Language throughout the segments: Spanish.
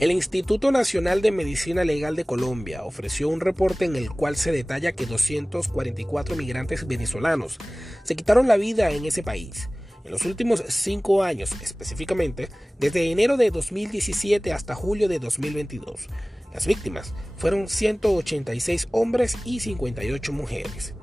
El Instituto Nacional de Medicina Legal de Colombia ofreció un reporte en el cual se detalla que 244 migrantes venezolanos se quitaron la vida en ese país. En los últimos cinco años, específicamente, desde enero de 2017 hasta julio de 2022, las víctimas fueron 186 hombres y 58 mujeres.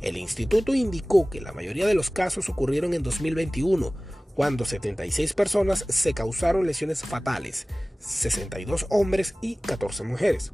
El instituto indicó que la mayoría de los casos ocurrieron en 2021, cuando 76 personas se causaron lesiones fatales, 62 hombres y 14 mujeres.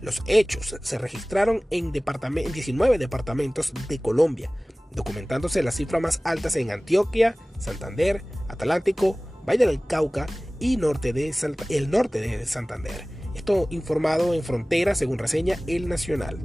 Los hechos se registraron en, 19 departamentos de Colombia, documentándose las cifras más altas en Antioquia, Santander, Atlántico, Valle del Cauca y norte de el norte de Santander. Esto informado en frontera según reseña El Nacional.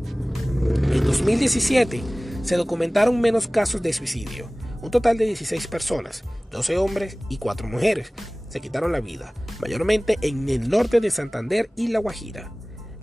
En 2017 se documentaron menos casos de suicidio, un total de 16 personas, 12 hombres y 4 mujeres, se quitaron la vida, mayormente en el norte de Santander y La Guajira.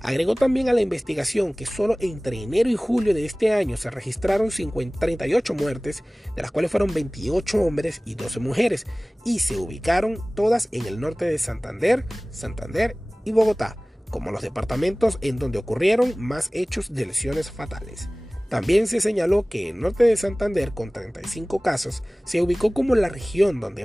Agregó también a la investigación que solo entre enero y julio de este año se registraron 38 muertes, de las cuales fueron 28 hombres y 12 mujeres, y se ubicaron todas en el norte de Santander, Santander y Bogotá, como los departamentos en donde ocurrieron más hechos de lesiones fatales. También se señaló que el norte de Santander, con 35 casos, se ubicó como la región donde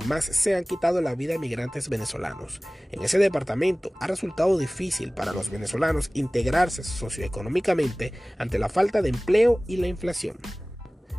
más se han quitado la vida migrantes venezolanos. En ese departamento ha resultado difícil para los venezolanos integrarse socioeconómicamente ante la falta de empleo y la inflación.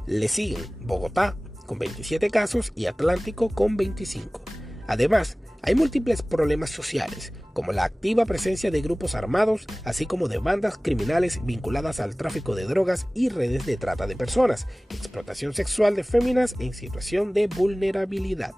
Le siguen Bogotá, con 27 casos, y Atlántico, con 25. Además, hay múltiples problemas sociales, como la activa presencia de grupos armados, así como de bandas criminales vinculadas al tráfico de drogas y redes de trata de personas, explotación sexual de féminas en situación de vulnerabilidad.